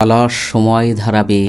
অলস সময় ধারাবে,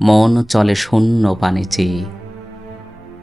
মন চলে শূন্য পানে চেয়ে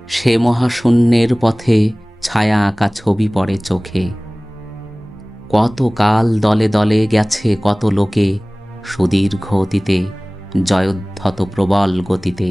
সে মহাশূন্যের পথে ছায়া আঁকা ছবি পড়ে চোখে। কত কাল দলে দলে গেছে কত লোকে, সুদীর্ঘ অতীতে জয়োদ্ধত প্রবল গতিতে।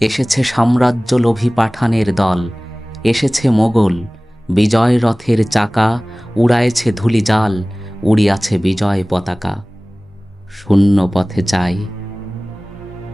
এসেছে সাম্রাজ্য লোভী পাঠানের দল, এসেছে মোগল, বিজয় রথের চাকা, উড়ায়েছে ধুলি জাল উড়িয়াছে বিজয় পতাকা। শূন্য পথে চাই।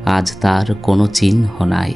আজ তার কোনো চিহ্ন নাই।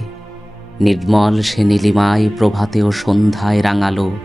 নির্মল সে নীলিমায় প্রভাতে ও সন্ধ্যায় রাঙালো।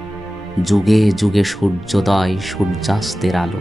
যুগে যুগে সূর্যোদয় সূর্যাস্তের আলো।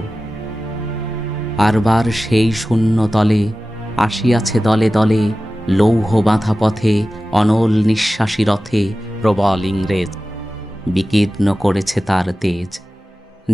আরবার সেই শূন্য তলে আসিয়াছে দলে দলে লৌহ বাঁধা পথে অনল নিঃশ্বাসী রথে প্রবল ইংরেজ। বিকীর্ণ করেছে তার তেজ।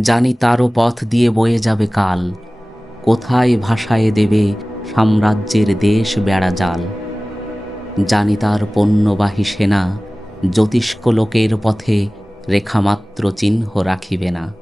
জানি তারও পথ দিয়ে বয়ে যাবে কাল। কোথায় ভাষায় দেবে সাম্রাজ্যের দেশ বেড়া জাল? জানি তার পণ্যবাহী সেনা জ্যোতিষ্ক লোকের পথে রেখামাত্র চিহ্ন রাখিবে না।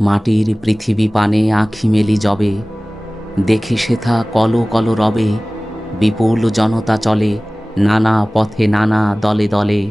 মাটির পৃথিবী পানে আঁখি মেলি জবে, দেখি সেথা কল কল রবে, বিপুল জনতা চলে, নানা পথে নানা দলে দলে,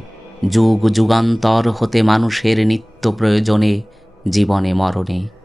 যুগ যুগান্তর হতে মানুষের নিত্য প্রয়োজনে, জীবনে মরণে।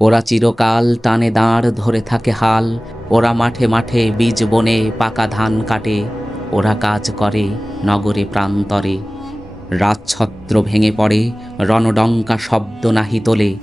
ওরা চিরকাল টানে দাঁড় ধরে থাকে হাল। ওরা মাঠে মাঠে বীজ বনে পাকা ধান কাটে। ওরা কাজ করে নগরে প্রান্তরে। রাজছত্র ভেঙে পড়ে, রণডঙ্কা শব্দ নাহি তোলে।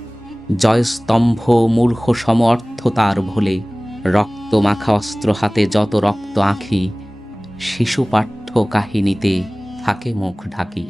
জয়স্তম্ভ মূর্খ সমর্থ তার ভোলে। রক্ত মাখা অস্ত্র হাতে যত রক্ত আঁখি, শিশু পাঠ্য কাহিনীতে থাকে মুখ ঢাকি।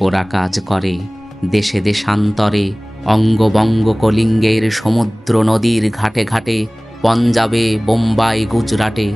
ওরা কাজ করে দেশে দেশান্তরে অঙ্গবঙ্গ কলিঙ্গের সমুদ্র নদীর ঘাটে ঘাটে, পঞ্জাবে, বোম্বাই, গুজরাটে।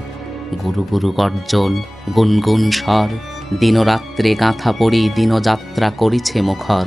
গুরু গুরু গর্জন গুনগুন স্বর, দিনরাত্রে গাঁথা পড়ি দিনযাত্রা করিছে মুখর।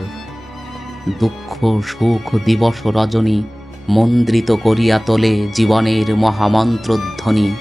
দুঃখ, সুখ, দিবস রজনী মন্দ্রিত করিয়া তোলে জীবনের মহামন্ত্রধ্বনি।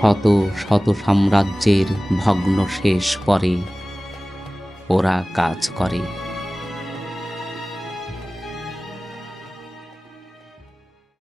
শত শত সাম্রাজ্যের ভগ্ন শেষ পরে ওরা কাজ করে।